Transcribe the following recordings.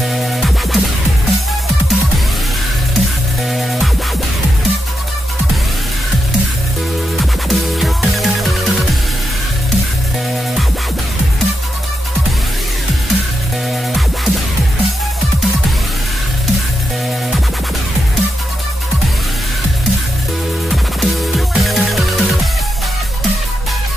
Yeah.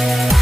Yeah.